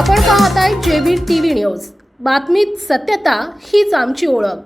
आपण पाहत आहे जेबी टीव्ही न्यूज. बातमीत सत्यता हीच आमची ओळख.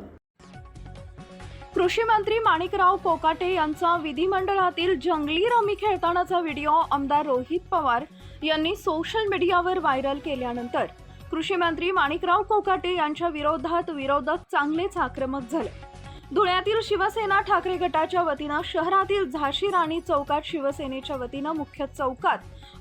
कृषी मंत्री माणिकराव कोकाटे यांचा विधिमंडळातील जंगली रमी खेळतानाचा व्हिडिओ आमदार रोहित पवार यांनी सोशल मीडियावर व्हायरल केल्यानंतर कृषी मंत्री माणिकराव कोकाटे यांच्या विरोधात विरोधक चांगलेच आक्रमक झाले. धुळ्यातील शिवसेना ठाकरे गटाच्या वतीनं शहरातील झाशी राणी चौकात शिवसेनेच्या वतीनं मुख्य चौकात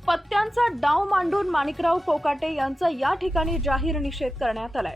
पत्त्यांचा डाव मांडून माणिकराव कोकाटे यांचा या ठिकाणी जाहीर निषेध करण्यात आलाय.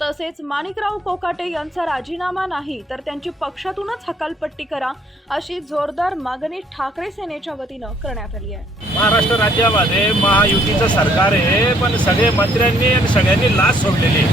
तसेच माणिकराव कोकाटे यांचा राजीनामा नाही तर त्यांची पक्षातूनच हकालपट्टी करा अशी जोरदार मागणी ठाकरे सेनेच्या वतीनं करण्यात आली आहे. महाराष्ट्र राज्यामध्ये महायुतीचं सरकार आहे पण सगळे मंत्र्यांनी आणि सगळ्यांनी लाच सोडलेली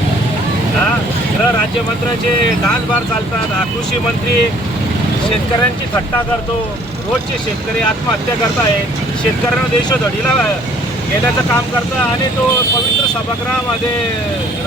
हा? राज्यमंत्र्याचे डान्सबार चालतात. हा कृषी मंत्री शेतकऱ्यांची थट्टा करतो. रोजचे शेतकरी आत्महत्या करताय. शेतकऱ्यांना देशोधडीला घेण्याचं काम करतं आणि तो पवित्र सभागृहामध्ये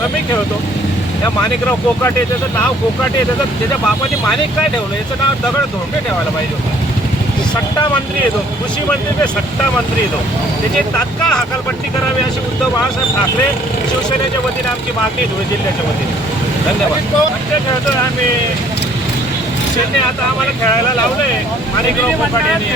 रमी ठेवतो त्या माणिकराव कोकाटे त्याचं नाव कोकाटे त्याचं त्याच्या बापाने माणिक काय ठेवलं? याचं नाव दगड धोंडे ठेवायला पाहिजे होतं. सट्टा मंत्री येतो कृषी मंत्री ते सट्टा मंत्री येतो त्याची तात्काळ हकालपट्टी करावी अशी उद्धव बाळासाहेब ठाकरे शिवसेनेच्या आमची मागणी धुळे जिल्ह्याच्या वतीने. धन्यवाद. खेळतोय आम्ही त्यांनी आता आम्हाला खेळायला लावलंय. यांनी.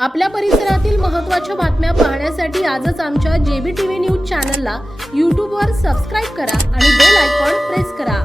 आपल्या परिसरातील महत्त्वाच्या बातम्या पाहण्यासाठी आजच आमच्या जेबी टी व्ही न्यूज चॅनलला यूट्यूबवर सबस्क्राईब करा आणि बेल आयकॉन प्रेस करा.